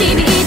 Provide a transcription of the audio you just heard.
she